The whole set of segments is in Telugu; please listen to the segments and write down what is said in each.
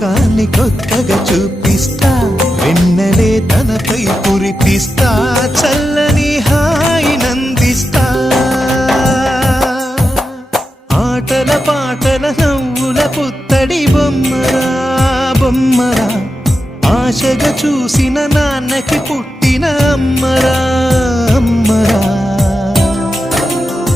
ముఖాన్ని కొత్తగా చూపిస్తా. వెన్నలే తనపై కురిపిస్తా. చల్లని హాయి నందిస్తా. ఆటల పాటల నవ్వుల పుత్తడి బొమ్మరా బొమ్మరా. ఆశగా చూసిన నాన్నకి పుట్టిన అమ్మరా అమ్మరా.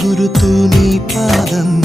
ఎగురుతూ నీ పాదం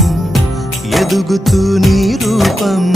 ఎదుగుతూ నీ రూపం.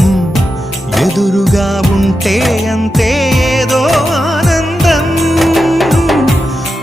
ఎదురుగా ఉంటే అంతే ఏదో ఆనందం.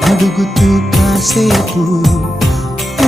అడుగుతూ కాసేపు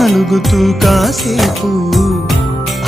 అలుగుతూ కాసేపు.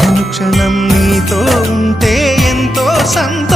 అనుక్షణం నీతో ఉంటే ఎంతో సంతోషం.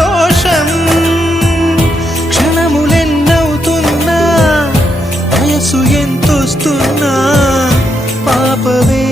పాపవే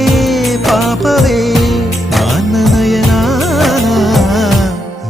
పాపవే నాన్ననయనా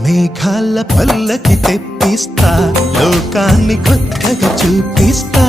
మేఘాల పల్లకి తెప్పిస్తా లోకాన్ని కొత్తగా చూపిస్తా.